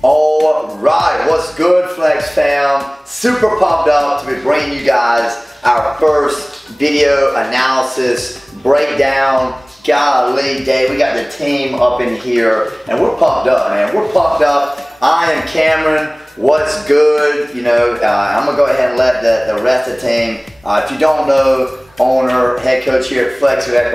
All right, what's good, Flex fam? Super pumped up to be bringing you guys our first video analysis breakdown. Golly, day, we got the team up in here, and we're pumped up, man. We're pumped up. I am Cameron. What's good? You know, uh, I'm gonna go ahead and let the, the rest of the team. Uh, if you don't know, owner, head coach here at Flex Affect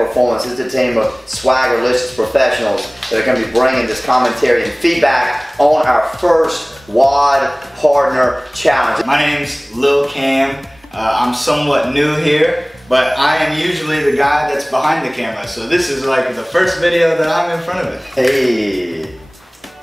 Performance. This is a team of swaggerlicious professionals that are going to be bringing this commentary and feedback on our first WOD Partner Challenge. My name's Lil Cam. Uh, I'm somewhat new here, but I am usually the guy that's behind the camera. So this is like the first video that I'm in front of it. Hey.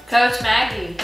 Coach Maggie.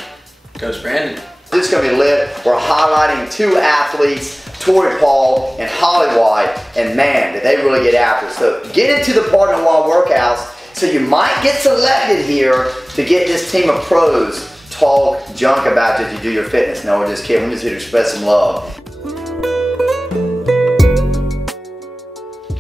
Coach Brandon. This is going to be lit. We're highlighting two athletes Tori Paul and Holly White, and man, did they really get after it. So get into the partner WOD workouts so you might get selected here to get this team of pros talk junk about you as you do your fitness. No, we're just kidding. We're just here to express some love.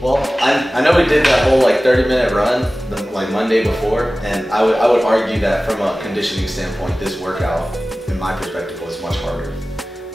Well, I, I know we did that whole like 30 minute run the, like Monday before, and I would I would argue that from a conditioning standpoint, this workout, in my perspective, was much harder.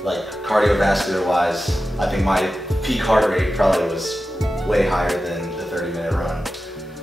Like cardiovascular wise, I think my peak heart rate probably was way higher than the 30 minute run.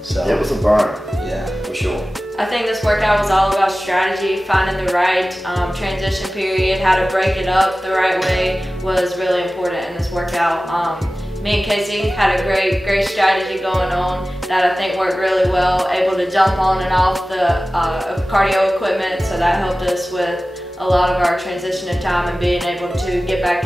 So It was a burn, yeah, for sure. I think this workout was all about strategy, finding the right um, transition period, how to break it up the right way was really important in this workout. Um, me and Casey had a great, great strategy going on that I think worked really well, able to jump on and off the uh, cardio equipment, so that helped us with a lot of our transition in time and being able to get back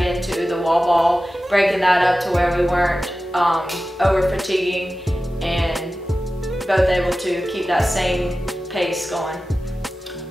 into the wall ball, breaking that up to where we weren't um, over fatiguing and both able to keep that same pace going.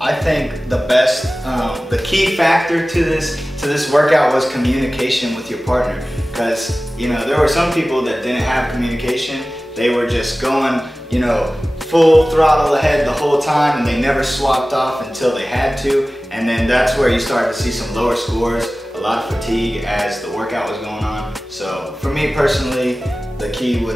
I think the best, um, the key factor to this to this workout was communication with your partner. Because you know there were some people that didn't have communication. They were just going, you know, full throttle ahead the whole time, and they never swapped off until they had to. And then that's where you start to see some lower scores, a lot of fatigue as the workout was going on. So for me personally, the key would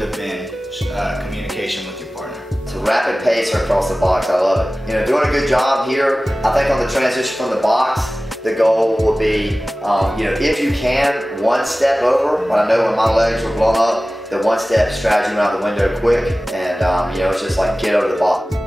have been uh, communication with your partner. It's a rapid pacer across the box. I love it. You know, doing a good job here. I think on the transition from the box, the goal will be, um, you know, if you can, one step over. But I know when my legs were blown up, the one step strategy went out the window quick. And, um, you know, it's just like get over the box.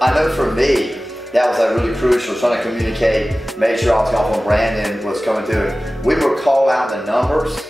I know for me, that was like really crucial, trying to communicate, make sure I was going when Brandon was coming through. We would call out the numbers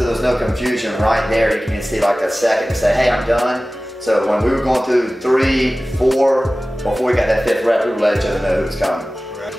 so there's no confusion right there. You can see like a second and say, hey, I'm done. So when we were going through three, four, before we got that fifth rep, we would let each other know who was coming.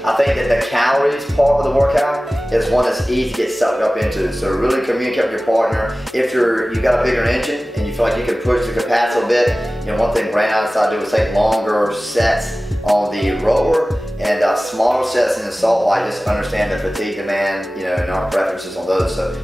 I think that the calories part of the workout is one that's easy to get sucked up into. So really communicate with your partner. If you're you've got a bigger engine and you feel like you can push the capacity a bit, you know one thing Brandon decided to do was take longer sets on the rower and uh, smaller sets in the assault bike. Just understand the fatigue demand, you know, and our preferences on those. So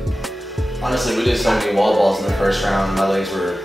honestly, we did so many wall balls in the first round. My legs were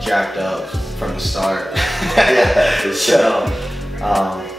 jacked up from the start. yeah, for sure. so, um,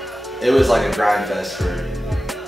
it was like a grind fest for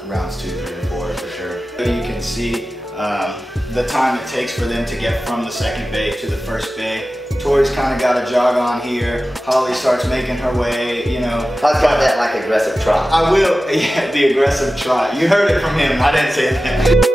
rounds two, three, and four for sure. You can see um, the time it takes for them to get from the second bay to the first bay. Tori's kind of got a jog on here. Holly starts making her way, you know. I calling that like aggressive trot. I will, yeah, the aggressive trot. You heard it from him, I didn't say that.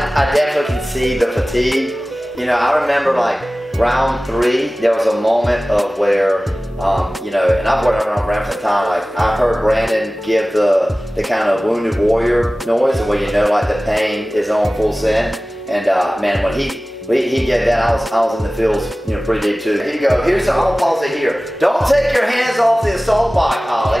See the fatigue. You know, I remember like round three, there was a moment of where, um, you know, and I've worked around Brandon for the time, like I heard Brandon give the, the kind of wounded warrior noise, the way you know like the pain is on full send. And uh, man, when he, he, he that, I was, I was in the fields, you know, pretty deep too. Here you go, here's the, I'll pause it here. Don't take your hands off the assault bike, Holly.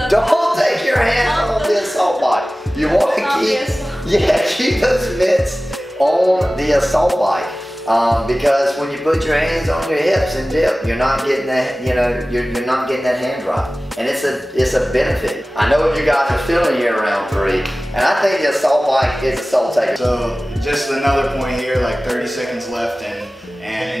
Don't take your hands off the assault bike. You want to keep, yeah, keep those mitts on the assault bike. Um, because when you put your hands on your hips and dip, you're not getting that, you know, you're, you're not getting that hand drop. And it's a, it's a benefit. I know you guys are feeling here in round three, and I think the assault bike is a soul taker. So just another point here, like 30 seconds left and and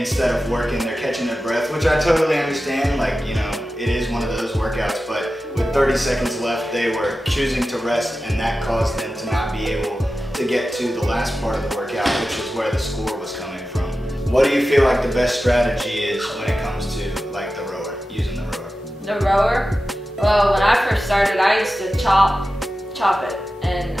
instead of working, they're catching their breath, which I totally understand. Like, you know, it is one of those workouts, but with 30 seconds left, they were choosing to rest and that caused them to not be able to get to the last part of the workout, which is where the score was coming from. What do you feel like the best strategy is when it comes to like the rower, using the rower? The rower. Well, when I first started, I used to chop, chop it, and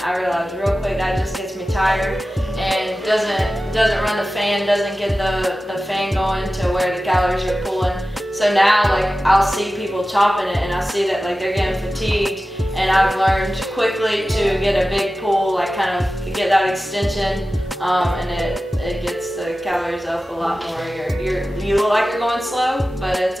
I realized real quick that just gets me tired and doesn't doesn't run the fan, doesn't get the the fan going to where the calories are pulling. So now, like I'll see people chopping it, and I see that like they're getting fatigued, and I've learned quickly to get a big pull, like kind of get that extension, um, and it it gets the calories up a lot more. You're, you're you look like you're going slow, but it's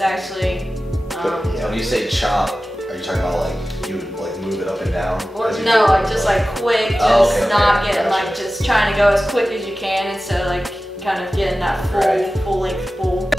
actually um, Yeah. When you say chop, are you talking about like you would like move it up and down? Or, no, like just like quick, just Oh, okay, okay, not getting gotcha. like just trying to go as quick as you can instead of like kind of getting that full Right. full length pull.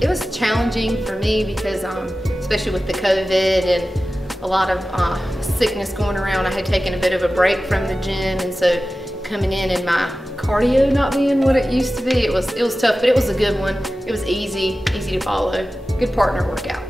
It was challenging for me because, um, especially with the COVID and a lot of uh, sickness going around, I had taken a bit of a break from the gym, and so coming in and my cardio not being what it used to be, it was it was tough, but it was a good one. It was easy, easy to follow. Good partner workout.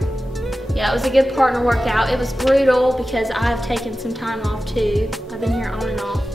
Yeah, it was a good partner workout. It was brutal because I've taken some time off too. I've been here on and off.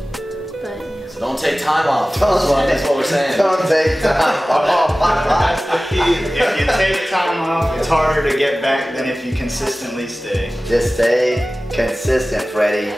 But yeah. So don't take time off. That's what, that's what we're saying. Don't take time off. That's off. the key. If you take time off, it's harder to get back than if you consistently stay. Just stay consistent, Freddie.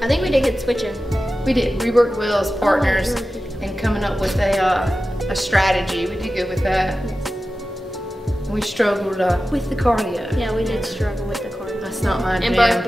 I think we did good switching. We did. We worked well as partners Oh, and coming up with a uh, a strategy. We did good with that. We struggled uh, with the cardio. Yeah, we did struggle with the cardio. That's not my And jam.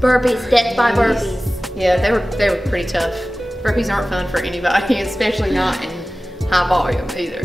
Burpees. Burpees, death by burpees. Yeah, they were they were pretty tough. Burpees aren't fun for anybody, especially not in high volume either.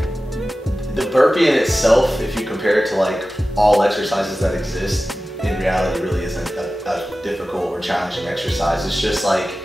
The burpee in itself, if you compare it to like all exercises that exist, in reality really isn't a, a difficult or challenging exercise. It's just like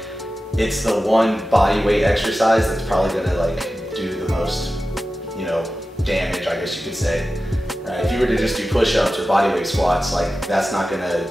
it's the one body weight exercise that's probably gonna like do the most, you know, damage, I guess you could say. Right? If you were to just do push-ups or body weight squats, like that's not gonna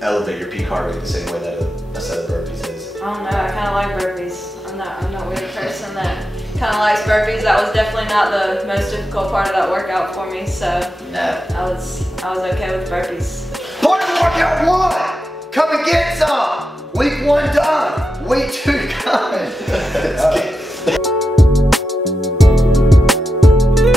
elevate your peak heart rate the same way that a, a set of burpees is. I don't know. I kind of like burpees. I'm not. I'm not really a weird person that kind of likes burpees. That was definitely not the most difficult part of that workout for me. So No. I was I was okay with burpees. Partner workout one! Come and get some! Week one done! Week two coming! Let's